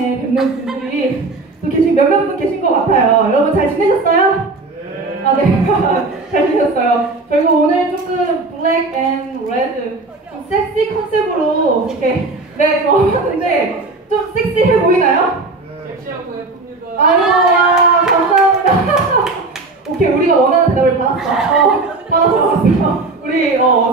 오랜만에 뵙는 분들이 계신 몇몇 분 계신 것 같아요. 여러분 잘 지내셨어요? 네. 아, 네. 잘 지내셨어요. 저희가 오늘 조금 black and red 좀 섹시 컨셉으로 이렇게 네, 좋아하는데 좀 섹시해 보이나요? 네. 섹시하고 예쁩니다. 아이고야, 감사합니다. 오케이, 우리가 원하는 대답을 받았어. 어, 받았어, 받았어. 우리 어,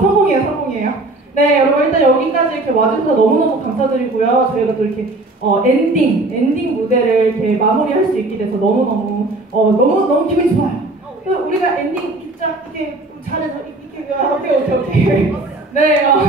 성공이에요, 성공이에요. 네, 여러분 일단 여기까지 이렇게 와주셔서 너무너무 감사드리고요. 저희가 또 이렇게 어, 엔딩, 엔딩 무대를 이렇게 마무리할 수 있게 돼서 너무너무 어, 너무 너무 기분이 좋아요. 그 우리가 엔딩 진짜 이렇게 잘해서 이렇게 오케이 오케이 오케이. 네, 어,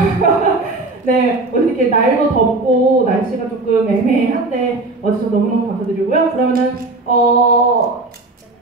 네, 이렇게 날도 덥고 날씨가 조금 애매한데 와주셔서 너무너무 감사드리고요. 그러면은 어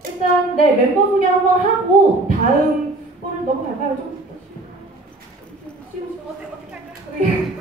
일단 네 멤버 소개 한번 하고 다음 거를 넘어갈까요? 좀 쉬고 싶어. 우리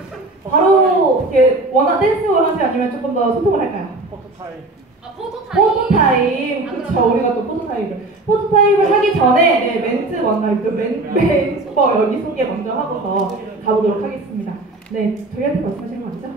바로 이렇게 원하 댄스 원하세요? 아니면 조금 더 소통을 할까요? 포토타임. 아 포토 포토 타임. 그렇죠. 우리가 또 포토 타임을. 포토 타임을 하기 전에 네, 멘트 먼저 그 멤, 멤버 여기 소개 먼저 하고서 가보도록 하겠습니다. 네, 저희한테 말씀하시는 거 아니죠?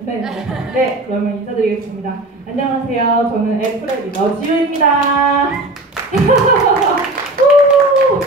네, 네. 네, 그러면 인사드리겠습니다. 안녕하세요. 저는 애플의 리더 지우입니다. 우!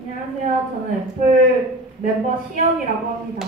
안녕하세요. 저는 애플 멤버 시연이라고 합니다.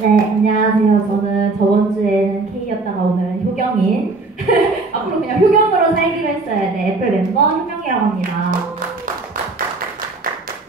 네, 안녕하세요. 저는 저번 주에는 K였다가 오늘은 효경인. 앞으로 그냥 효경으로 살기로 했어요. 네, 애플 멤버 효경이라고 합니다.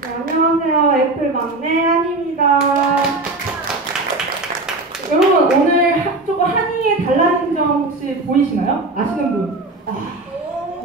네, 안녕하세요. 애플 막내 한입니다. 여러분 오늘 하- 조금 한이의 달라진 점 혹시 보이시나요? 아시는 분? 아,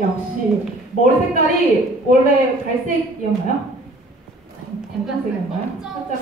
역시 머리 색깔이 원래 갈색이었나요? 검정색이었나요? 살짝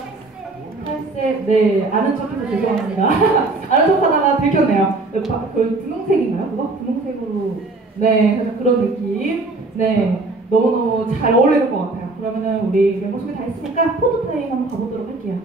탈색. 네, 아는 척해서 죄송합니다. 아는 척 하다가 들켰네요. 네, 바- 그 분홍색인가요? 그거? 분홍색으로. 네, 살짝 그런 느낌. 네, 너무너무 잘 어울리는 것 같아요. 그러면은 우리 멤버 소개 다 했으니까 포토 타임 한번 가보도록 할게요.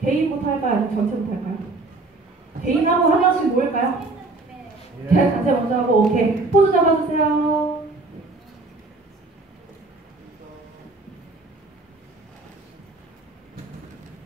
개인부터 할까요? 아니면 전체부터 할까요? 개인하고 한 명씩 모일까요? 제가 단체 먼저 하고 오케이 포즈 잡아주세요.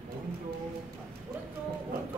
오른쪽. 오른쪽 오른쪽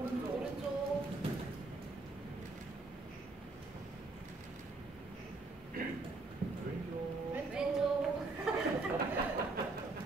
오른쪽 오른쪽 왼쪽. 왼쪽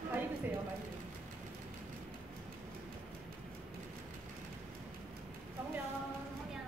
많이 드세요 많이 정면 정면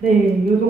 네, 이 정도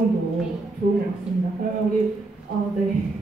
좋은 것 같습니다. 그러면 우리 어, 네.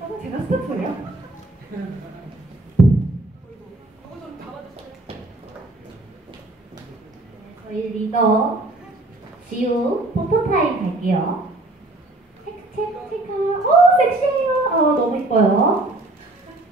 아, 제가 스타트예요? 저희 리더 지우 포토 타임 갈게요. 체크, 체크, 체크. 오, 섹시해요. 어, 너무 이뻐요.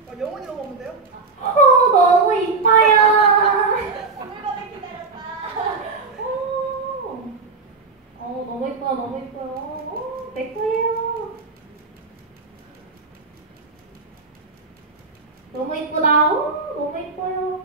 어, 영혼이라고 하면 돼요? 어, 너무 이뻐요. 오늘만에 기다렸다 오, 어, 너무 이뻐요. 어, 내 거예요. 너무 이쁘다. 오, 너무 갈까요?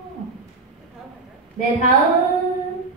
네, 다음.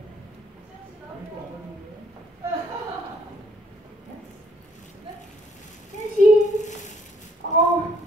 현신. 어.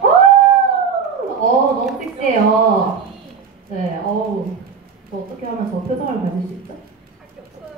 어, 어, 너무 섹시해요. 네, 어우. 저 어떻게 하면 저 표정을 가질 수 있죠? 할게 없어요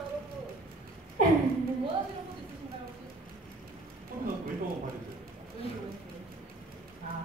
여러분 원하시는 분 있으신가요 혹시? 왼쪽 왼쪽으로 봐주세요. 아,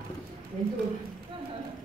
왼쪽으로.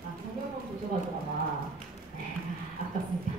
아, 정면만 보셔가지고 아마. 아, 아깝습니다.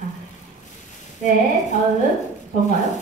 아. 네, 다음. 전가요?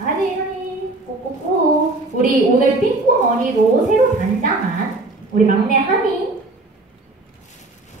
아니, 아니. go go go. 우리 오늘 핑크 머리로 새로 단장한 우리 막내 한이.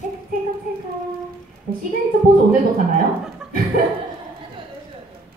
체크, 체크, 시그니처 포즈 오늘도 가나요?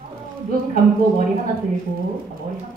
어, 눈 감고 머리 하나 들고. 아, 머리 하나.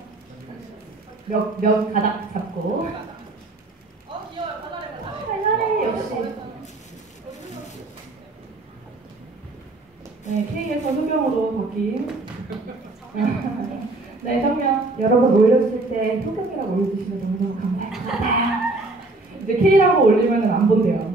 몇, 몇 가닥 잡고. 어 귀여워요 바다래 바다래 잘하네, 역시. 네, K에서 효경으로 바뀐. 네, 성명. 여러분 올렸을 때 효경이라고 올려주시면 너무너무 같아요. 이제 K라고 올리면 안 본대요.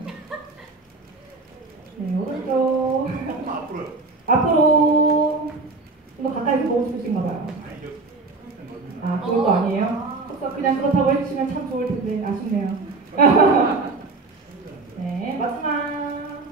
네, 오른쪽. 조금 앞으로요. 앞으로. 좀 더 가까이서 보고 싶으신가 봐요. 아, 그런 거 아니에요? 그냥 그렇다고 해주시면 참 좋을 텐데 아쉽네요. 네, 마지막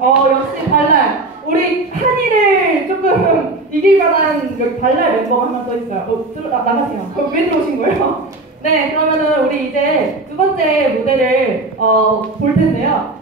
어, 역시 발랄. 우리 한이를 조금 이길 만한 여기 발랄 멤버가 하나 더 있어요. 어, 들어, 나, 나가세요. 그럼 왜 들어오신 거예요? 네, 그러면은 우리 이제 두 번째 무대를 어, 볼 텐데요.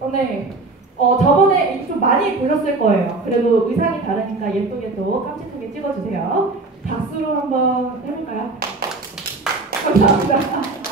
어, 네. 어, 저번에 이좀 많이 보셨을 거예요. 그래도 의상이 다르니까 예쁘게 또 깜찍하게 찍어주세요. 박수로 한번 해볼까요? 감사합니다.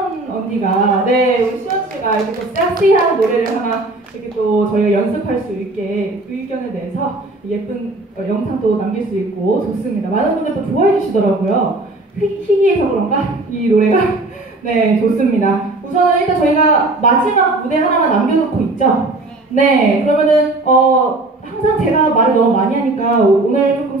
언니가, 네, 우리 시연 씨가 이렇게 또 섹시한 노래를 하나 이렇게 또 저희가 연습할 수 있게 의견을 내서 예쁜 어, 영상도 남길 수 있고 좋습니다. 많은 분들 또 좋아해 주시더라고요. 희- 희귀해서 그런가? 이 노래가? 네, 좋습니다. 우선 일단 저희가 마지막 무대 하나만 남겨놓고 있죠? 네, 그러면은, 어, 항상 제가 말을 너무 많이 하니까 오- 오늘 조금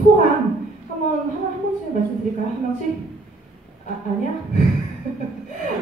소감 한번, 하나, 한 번씩 말씀드릴까요? 한 명씩? 아, 아니야?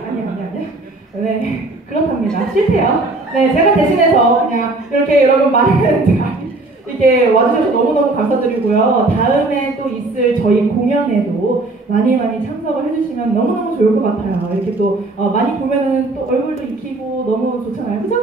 아니야, 아니야, 아니야. 네, 그렇답니다. 실패요. 네, 제가 대신해서 그냥 이렇게 여러분 많은 이렇게 와주셔서 너무너무 감사드리고요. 다음에 또 있을 저희 공연에도 많이 많이 참석을 해주시면 너무너무 좋을 것 같아요. 이렇게 또 어, 많이 보면은 또 얼굴도 익히고 너무 좋잖아요. 그죠?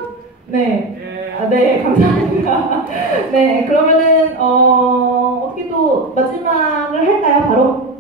네. 아, 네, 감사합니다. 네, 그러면은, 어, 어떻게 또 마지막을 할까요, 바로?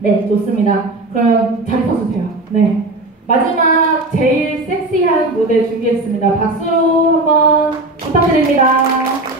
네, 좋습니다. 그럼 자리 서주세요. 네. 마지막 제일 섹시한 무대 준비했습니다. 박수로 한번 부탁드립니다.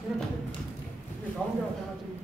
부탁드릴게요. 이렇게. 이제 가운데 와서 하나 좀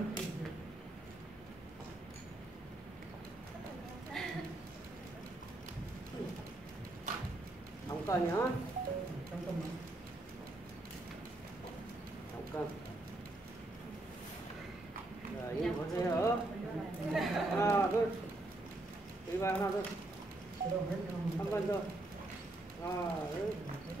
하나 둘. 셋.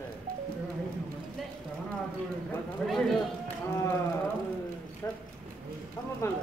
제가 화이팅 한번. 자, 하나, 둘, 셋. 한번 더. 화이팅! 하나, 둘, 셋. 한 번만 더.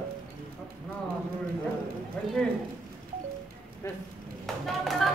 하나, 둘, 셋. 화이팅! 됐어. 감사합니다.